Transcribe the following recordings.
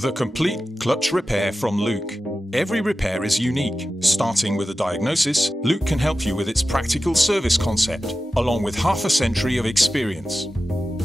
The complete clutch repair from LuK. Every repair is unique. Starting with a diagnosis, LuK can help you with its practical service concept, along with half a century of experience.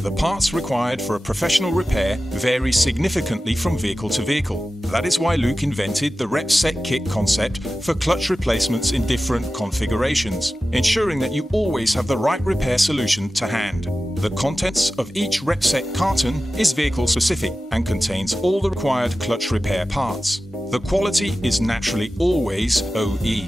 The parts required for a professional repair vary significantly from vehicle to vehicle. That is why LuK invented the rep set kit concept for clutch replacements in different configurations, ensuring that you always have the right repair solution to hand. The contents of each rep set carton is vehicle specific and contains all the required clutch repair parts. The quality is naturally always OE.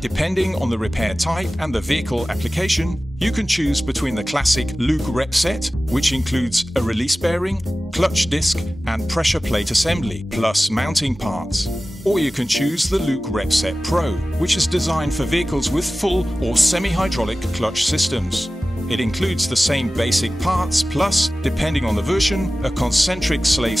Depending on the repair type and the vehicle application, you can choose between the classic LuK Rep set, which includes a release bearing, clutch disc and pressure plate assembly, plus mounting parts. Or you can choose the LuK Rep Set Pro, which is designed for vehicles with full or semi-hydraulic clutch systems. It includes the same basic parts plus, depending on the version, a concentric slave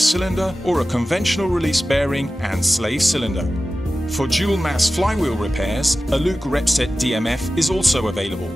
cylinder or a conventional release bearing and slave cylinder. For dual mass flywheel repairs, a LuK Repset DMF is also available.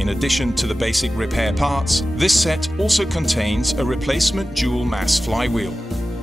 In addition to the basic repair parts, this set also contains a replacement dual mass flywheel.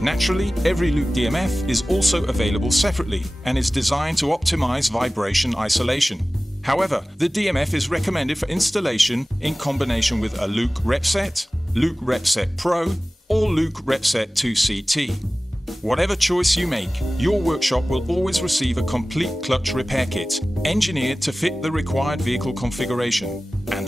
Naturally, every LuK DMF is also available separately and is designed to optimize vibration isolation. However, the DMF is recommended for installation in combination with a LuK Repset, LuK Repset Pro, or LuK Repset 2CT. Whatever choice you make, your workshop will always receive a complete clutch repair kit, engineered to fit the required vehicle configuration, and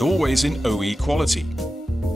always in OE quality.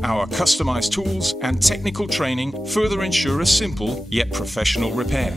Our customized tools and technical training further ensure a simple yet professional repair.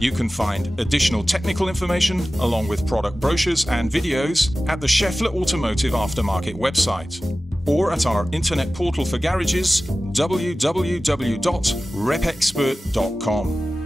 You can find additional technical information along with product brochures and videos at the Schaeffler Automotive Aftermarket website or at our internet portal for garages www.repxpert.com.